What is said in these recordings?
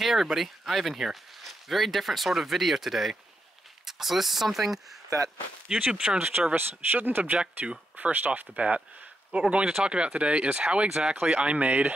Hey everybody, Ivan here. Very different sort of video today. So this is something that YouTube terms of service shouldn't object to first off the bat. What we're going to talk about today is how exactly I made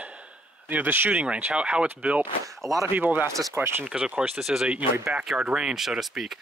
you know the shooting range, how, how it's built. A lot of people have asked this question because of course this is a you know a backyard range so to speak.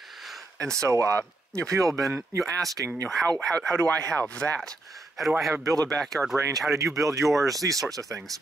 And so uh, you know people have been you know asking you know how, how how do I have that? How do I have build a backyard range? How did you build yours? These sorts of things.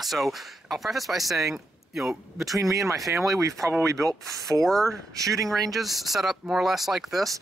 So I'll preface by saying you know, between me and my family, we've probably built four shooting ranges set up more or less like this,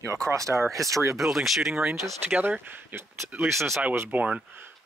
you know, across our history of building shooting ranges together, you know, at least since I was born.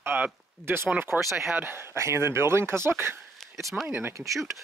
Uh, this one, of course, I had a hand in building because look, it's mine and I can shoot.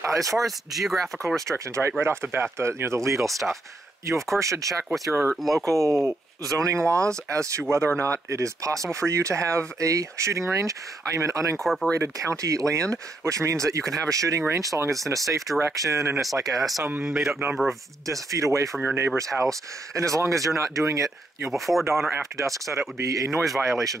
Uh, as far as geographical restrictions, right, right off the bat, the you know the legal stuff, you of course should check with your local zoning laws as to whether or not it is possible for you to have a shooting range. I am in unincorporated county land, which means that you can have a shooting range so long as it's in a safe direction and it's like a, some made up number of feet away from your neighbor's house. And as long as you're not doing it, you know, before dawn or after dusk, so that it would be a noise violation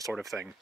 sort of thing.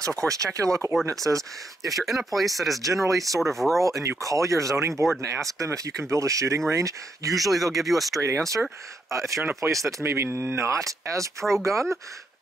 So of course, check your local ordinances. If you're in a place that is generally sort of rural and you call your zoning board and ask them if you can build a shooting range, usually they'll give you a straight answer. Uh, if you're in a place that's maybe not as pro-gun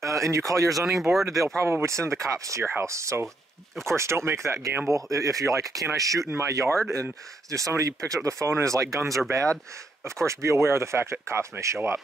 uh, and you call your zoning board, they'll probably send the cops to your house. So of course, don't make that gamble. If you're like, can I shoot in my yard? And if somebody picks up the phone and is like, guns are bad, of course, be aware of the fact that cops may show up.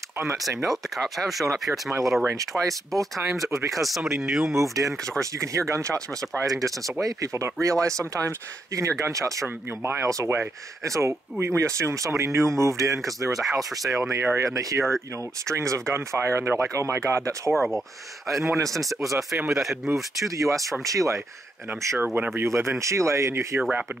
On that same note, the cops have shown up here to my little range twice. Both times it was because somebody new moved in, because of course you can hear gunshots from a surprising distance away. People don't realize sometimes. You can hear gunshots from you know miles away. And so we, we assume somebody new moved in because there was a house for sale in the area and they hear, you know, strings of gunfire and they're like, oh my god, that's horrible. Uh, in one instance, it was a family that had moved to the U.S. from Chile. And I'm sure whenever you live in Chile and you hear rapid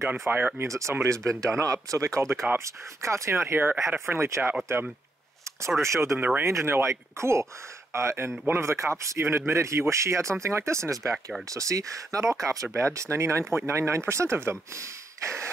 gunfire, it means that somebody's been done up. So they called the cops. Cops came out here, had a friendly chat with them, sort of showed them the range, and they're like, cool. Uh, and one of the cops even admitted he wished he had something like this in his backyard. So see, not all cops are bad, just 99.99% of them.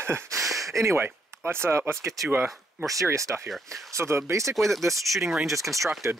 anyway, let's uh, let's get to uh, more serious stuff here. So the basic way that this shooting range is constructed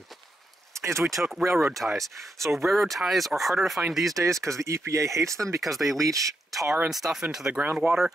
is we took railroad ties. So railroad ties are harder to find these days because the EPA hates them because they leach tar and stuff into the groundwater.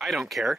I don't care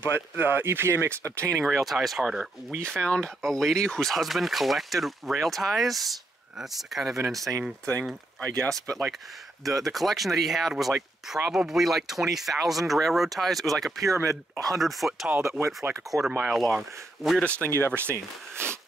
but uh, the EPA makes obtaining rail ties harder. We found a lady whose husband collected rail ties. That's kind of an insane thing, I guess, but like the, the collection that he had was like probably like 20,000 railroad ties. It was like a pyramid 100 foot tall that went for like a quarter mile long. Weirdest thing you've ever seen.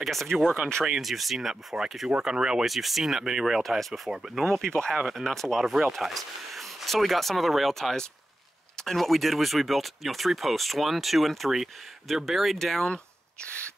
I guess if you work on trains, you've seen that before. Like if you work on railways, you've seen that many rail ties before, but normal people haven't, and that's a lot of rail ties. So we got some of the rail ties and what we did was we built, you know, three posts, one, two, and three. They're buried down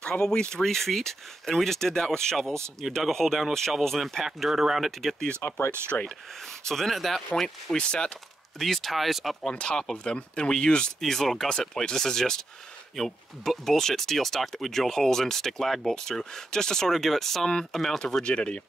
probably three feet, and we just did that with shovels. You dug a hole down with shovels and then packed dirt around it to get these upright straight. So then at that point, we set these ties up on top of them, and we used these little gusset plates. This is just, you know, bullshit steel stock that we drilled holes in to stick lag bolts through, just to sort of give it some amount of rigidity.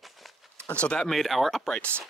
And so that made our uprights.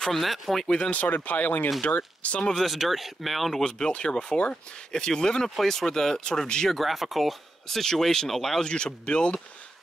From that point, we then started piling in dirt. Some of this dirt mound was built here before. If you live in a place where the sort of geographical situation allows you to build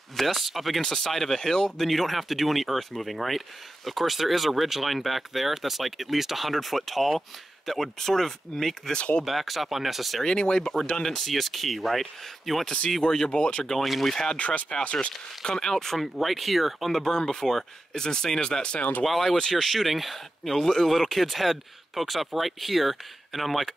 this up against the side of a hill, then you don't have to do any earth moving, right? Of course, there is a ridge line back there that's like at least 100 foot tall that would sort of make this whole backstop unnecessary anyway, but redundancy is key, right? You want to see where your bullets are going, and we've had trespassers come out from right here on the berm before, as insane as that sounds. While I was here shooting, you know, little kid's head pokes up right here, and I'm like,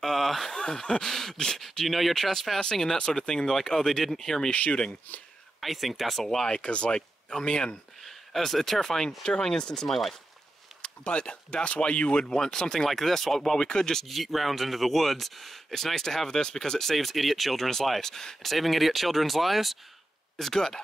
uh, do you know you're trespassing? And that sort of thing, and they're like, oh, they didn't hear me shooting. I think that's a lie, because like, oh man, that was a terrifying, terrifying instance in my life. But that's why you would want something like this. While, while we could just yeet rounds into the woods, it's nice to have this because it saves idiot children's lives. And saving idiot children's lives is good.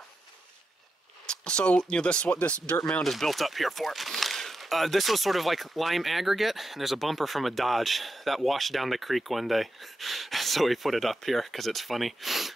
So, you know, this is what this dirt mound is built up here for. Uh, this was sort of like lime aggregate, and there's a bumper from a Dodge that washed down the creek one day. so we put it up here because it's funny,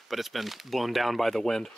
but it's been blown down by the wind.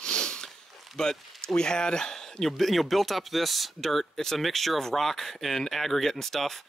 But we had you know, you know built up this dirt. It's a mixture of rock and aggregate and stuff.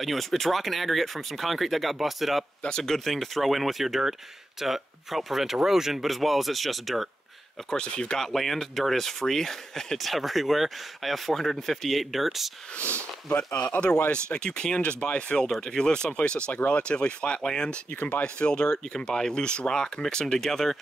You know, it's, it's, rock and aggregate from some concrete that got busted up. That's a good thing to throw in with your dirt to help prevent erosion, but as well as it's just dirt. Of course, if you've got land, dirt is free. it's everywhere. I have 458 dirts. But uh, otherwise, like you can just buy fill dirt. If you live someplace that's like relatively flat land, you can buy fill dirt, you can buy loose rock, mix them together.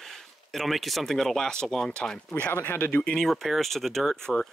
It'll make you something that'll last a long time. We haven't had to do any repairs to the dirt for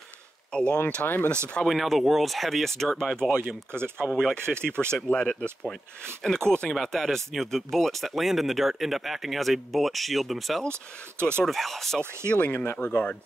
a long time, and this is probably now the world's heaviest dirt by volume because it's probably like 50% lead at this point. And the cool thing about that is, you know, the bullets that land in the dirt end up acting as a bullet shield themselves, so it's sort of self-healing in that regard.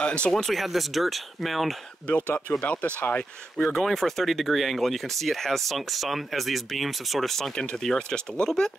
Uh, and so once we had this dirt mound built up to about this high, we were going for a 30 degree angle and you can see it has sunk some as these beams have sort of sunk into the earth just a little bit.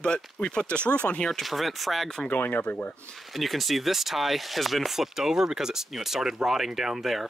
But we put this roof on here to prevent frag from going everywhere. And you can see this tie has been flipped over because it's, you know, it started rotting down there.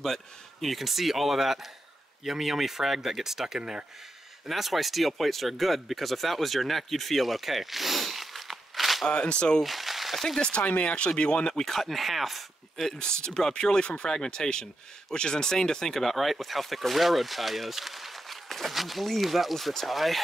But you, know, you can see all of that yummy, yummy frag that gets stuck in there. And that's why steel plates are good because if that was your neck, you'd feel okay. Uh, and so I think this tie may actually be one that we cut in half uh, purely from fragmentation, which is insane to think about, right, with how thick a railroad tie is. I believe that was the tie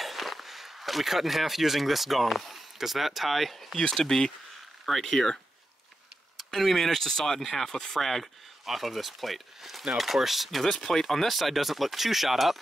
that we cut in half using this gong, because that tie used to be right here. And we managed to saw it in half with frag off of this plate. Now, of course, you know, this plate on this side doesn't look too shot up.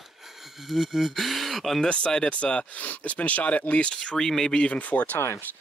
on this side, it's uh, it's been shot at least three, maybe even four times.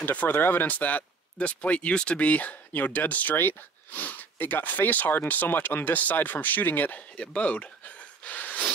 And to further evidence that, this plate used to be, you know, dead straight. It got face hardened so much on this side from shooting it, it bowed.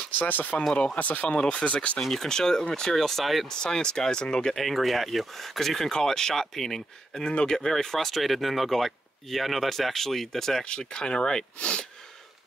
So that's a fun little that's a fun little physics thing. You can show the material science science guys and they'll get angry at you because you can call it shot peening and then they'll get very frustrated and then they'll go like, yeah, no, that's actually that's actually kind of right.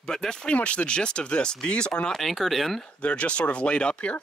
But that's pretty much the gist of this. These are not anchored in; they're just sort of laid up here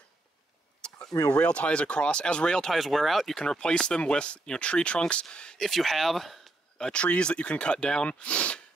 you know, rail ties across. As rail ties wear out, you can replace them with you know tree trunks if you have uh, trees that you can cut down.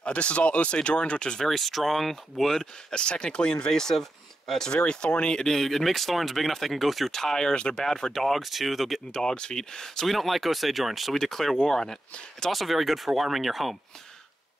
Uh, this is all Osage orange, which is very strong wood. That's technically invasive. Uh, it's very thorny. It, it, makes thorns big enough they can go through tires. They're bad for dogs too. They'll get in dogs' feet. So we don't like Osage orange, so we declare war on it. It's also very good for warming your home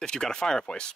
if you've got a fireplace.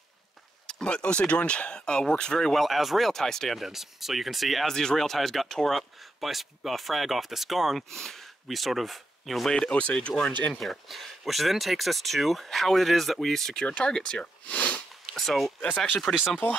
But Osage Orange uh, works very well as rail tie stand-ins. So you can see as these rail ties got tore up by uh, frag off this gong, we sort of you know laid Osage Orange in here. Which then takes us to how it is that we secure targets here. So that's actually pretty simple.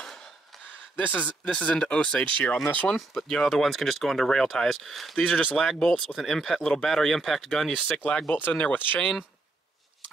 This is this is into Osage here on this one, but the other ones can just go into rail ties. These are just lag bolts with an impact, little battery impact gun. You stick lag bolts in there with chain,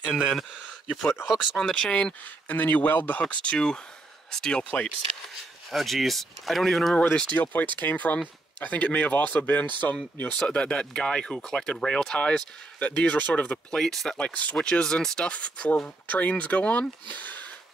and then you put hooks on the chain, and then you weld the hooks to steel plates. Oh geez, I don't even remember where these steel plates came from. I think it may have also been some, you know, so that, that guy who collected rail ties, that these were sort of the plates that like switches and stuff for trains go on.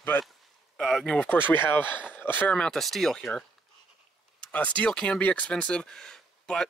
But, uh, you know, of course we have a fair amount of steel here. Uh, steel can be expensive, but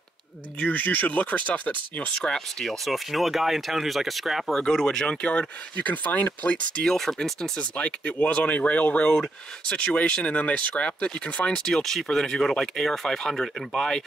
you you should look for stuff that's you know scrap steel. So if you know a guy in town who's like a scrapper or go to a junkyard, you can find plate steel from instances like it was on a railroad situation and then they scrapped it. You can find steel cheaper than if you go to like AR500 and buy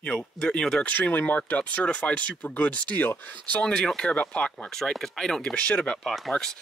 you know, they're, you know, they're extremely marked up, certified super good steel. So long as you don't care about pockmarks, right? Because I don't give a shit about pockmarks.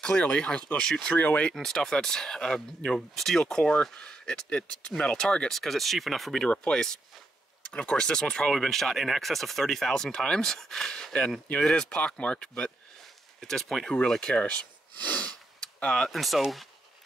Clearly, I'll shoot 308 and stuff that's, uh, you know, steel core, it's it metal targets because it's cheap enough for me to replace. And of course, this one's probably been shot in excess of 30,000 times. And, you know, it is pockmarked, but at this point, who really cares? Uh, and so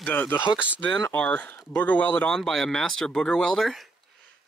the, the hooks then are booger welded on by a master booger welder.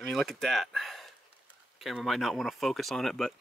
I mean, look at that. Camera might not want to focus on it, but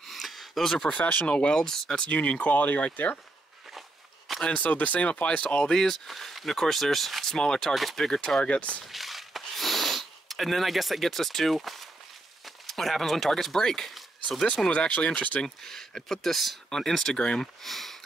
those are professional welds. That's union quality right there. And so the same applies to all these. And of course, there's smaller targets, bigger targets. And then I guess that gets us to what happens when targets break. So this one was actually interesting. I put this on Instagram.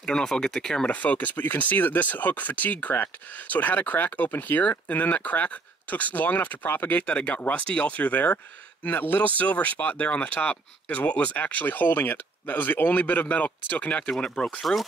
I don't know if I'll get the camera to focus, but you can see that this hook fatigue cracked. So it had a crack open here, and then that crack took long enough to propagate that it got rusty all through there. And that little silver spot there on the top is what was actually holding it. That was the only bit of metal still connected when it broke through.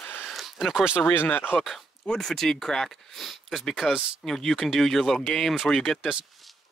And of course the reason that hook would fatigue crack is because you know you can do your little games where you get this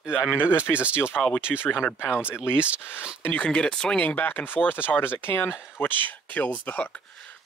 I mean, this piece of steel is probably two, 300 pounds at least, and you can get it swinging back and forth as hard as it can, which kills the hook.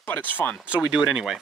But it's fun, so we do it anyway.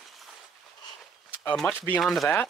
Uh, much beyond that,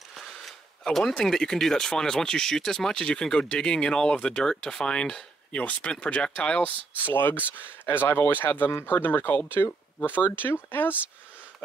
uh, one thing that you can do that's fun is once you shoot this much is you can go digging in all of the dirt to find, you know, spent projectiles, slugs, as I've always had them, heard them recalled to, referred to as.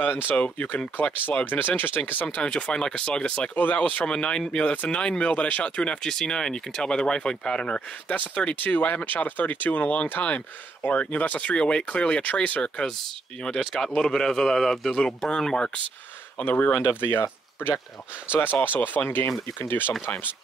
Uh, and so you can collect slugs. And it's interesting because sometimes you'll find like a slug that's like, oh, that was from a nine, you know, that's a nine mil that I shot through an FGC9. You can tell by the rifling pattern. Or that's a 32. I haven't shot a 32 in a long time. Or, you know, that's a 308, clearly a tracer because, you know, it's got a little bit of the, the, the little burn marks on the rear end of the uh, projectile. So that's also a fun game that you can do sometimes.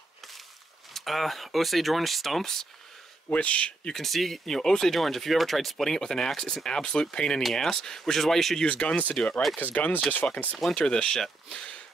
Uh, Osage Orange stumps which you can see, you know, Osage Orange, if you ever tried splitting it with an axe, it's an absolute pain in the ass, which is why you should use guns to do it, right? Because guns just fucking splinter this shit.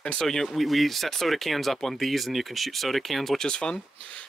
And so, you know, we, we set soda cans up on these and you can shoot soda cans, which is fun.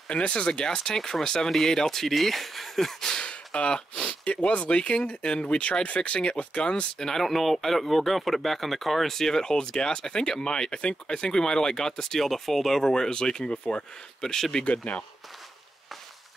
And this is a gas tank from a 78 LTD. uh, it was leaking and we tried fixing it with guns and I don't know, I don't, we're gonna put it back on the car and see if it holds gas. I think it might. I think, I think we might have like got the steel to fold over where it was leaking before, but it should be good now.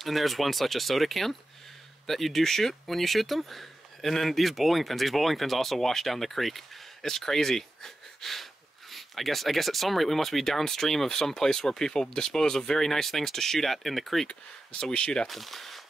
And there's one such a soda can that you do shoot when you shoot them. And then these bowling pins, these bowling pins also wash down the creek. It's crazy. I guess I guess at some rate we must be downstream of some place where people dispose of very nice things to shoot at in the creek. So we shoot at them.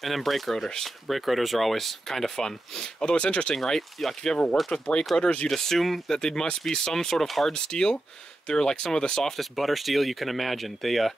And then brake rotors. Brake rotors are always kind of fun. Although it's interesting, right? Like if you ever worked with brake rotors, you'd assume that they must be some sort of hard steel. They're like some of the softest butter steel you can imagine. They uh,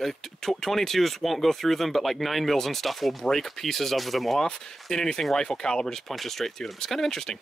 22s uh, won't go through them, but like 9 mils and stuff will break pieces of them off. And anything rifle caliber just punches straight through them. It's kind of interesting.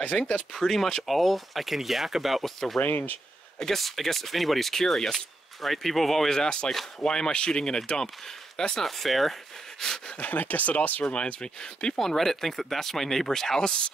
I think that's pretty much all I can yak about with the range. I guess I guess if anybody's curious, right? People have always asked like, why am I shooting in a dump? That's not fair. and I guess it also reminds me, people on Reddit think that that's my neighbor's house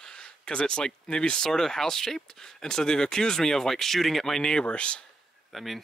because it's like maybe sort of house shaped. And so they've accused me of like shooting at my neighbors. I mean,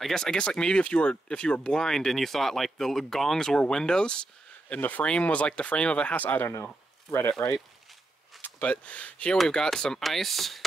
I guess I guess like maybe if you were if you were blind and you thought like the gongs were windows and the frame was like the frame of a house, I don't know. Reddit, right? But here we've got some ice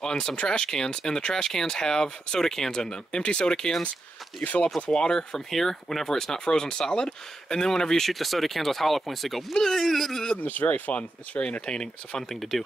on some trash cans, and the trash cans have soda cans in them. Empty soda cans that you fill up with water from here whenever it's not frozen solid, and then whenever you shoot the soda cans with hollow points, they go, it's very fun. It's very entertaining. It's a fun thing to do.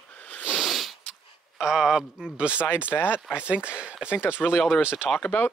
Uh, besides that, I think I think that's really all there is to talk about.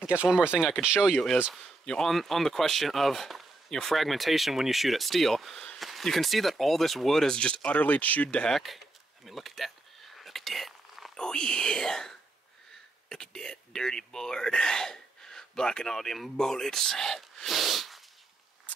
I guess one more thing I could show you is, you know, on, on the question of, you know, fragmentation when you shoot at steel, you can see that all this wood is just utterly chewed to heck. I mean, look at that. Look at that. Oh yeah. Look at that dirty board. Blocking all them bullets.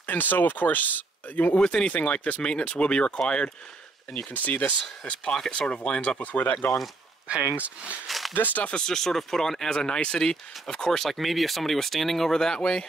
And so, of course, with anything like this, maintenance will be required. And you can see this, this pocket sort of lines up with where that gong hangs. This stuff is just sort of put on as a nicety. Of course, like maybe if somebody was standing over that way,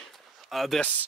uh, this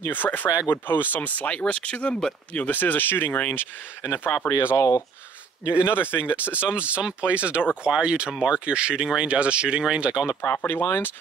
you know, frag would pose some slight risk to them, but you know, this is a shooting range and the property is all another thing that some some places don't require you to mark your shooting range as a shooting range like on the property lines.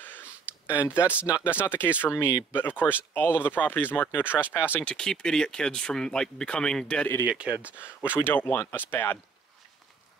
And that's not that's not the case for me but of course all of the properties mark no trespassing to keep idiot kids from like becoming dead idiot kids which we don't want us bad.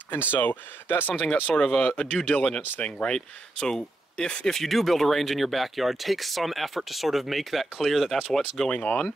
And so that's something that's sort of a, a due diligence thing right? So if if you do build a range in your backyard take some effort to sort of make that clear that that's what's going on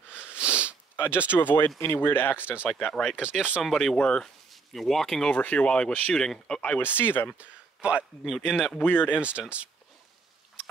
uh, just to avoid any weird accidents like that right? Because if somebody were you know, walking over here while I was shooting uh, I would see them but you know, in that weird instance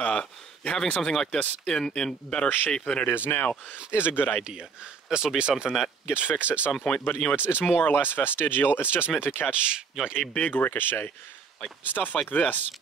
uh, having something like this in, in better shape than it is now is a good idea. This will be something that gets fixed at some point, but you know, it's, it's more or less vestigial. It's just meant to catch you know, like a big ricochet. Like stuff like this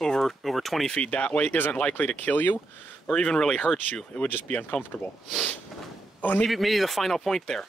over, over 20 feet that way isn't likely to kill you or even really hurt you. It would just be uncomfortable. Oh, and maybe, maybe the final point there.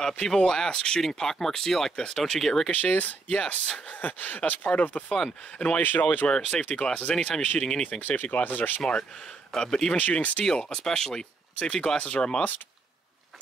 Uh, people will ask, shooting pockmarked steel like this, don't you get ricochets? Yes, that's part of the fun. And why you should always wear safety glasses. Anytime you're shooting anything, safety glasses are smart. Uh, but even shooting steel, especially, safety glasses are a must.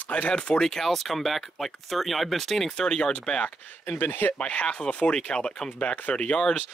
I've had 40 cals come back like 30, you know, I've been standing 30 yards back and been hit by half of a 40 cal that comes back 30 yards.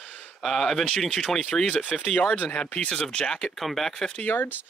Uh, I've been shooting 223s at 50 yards and had pieces of jacket come back 50 yards.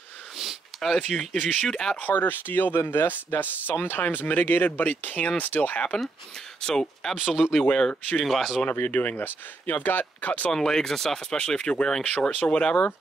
Uh, if you if you shoot at harder steel than this, that's sometimes mitigated, but it can still happen. So absolutely wear shooting glasses whenever you're doing this. You know, I've got cuts on legs and stuff, especially if you're wearing shorts or whatever.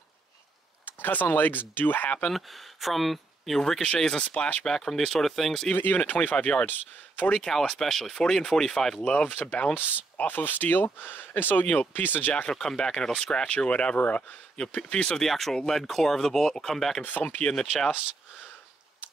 Cuts on legs do happen from you know, ricochets and splashback from these sort of things, even, even at 25 yards. 40 cal especially, 40 and 45 love to bounce off of steel. And so, you know, piece of jacket will come back and it'll scratch you or whatever. A you know, piece of the actual lead core of the bullet will come back and thump you in the chest.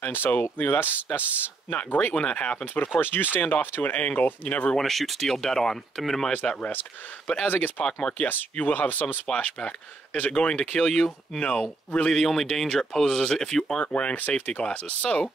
And so, you know, that's that's not great when that happens, but of course you stand off to an angle. You never want to shoot steel dead on to minimize that risk. But as it gets pockmarked, yes, you will have some splashback. Is it going to kill you? No. Really the only danger it poses is if you aren't wearing safety glasses. So,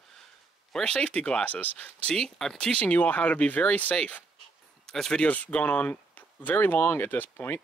wear safety glasses. See, I'm teaching you all how to be very safe. This video's gone on very long at this point.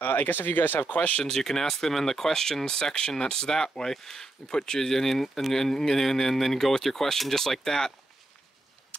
Uh, I guess if you guys have questions, you can ask them in the questions section that's that way. You put your and, and, and, and then go with your question just like that.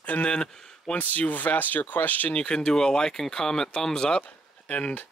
And then once you've asked your question, you can do a like and comment thumbs up. And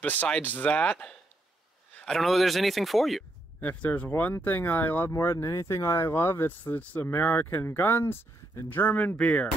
besides that, I don't know that there's anything for you. If there's one thing I love more than anything I love, it's it's American guns and German beer.